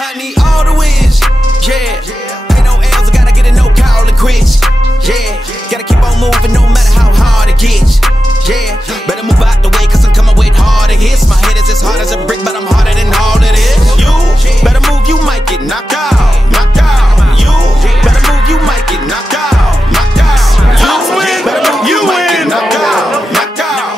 I need all the wins,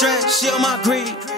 stretch, shit on my greed.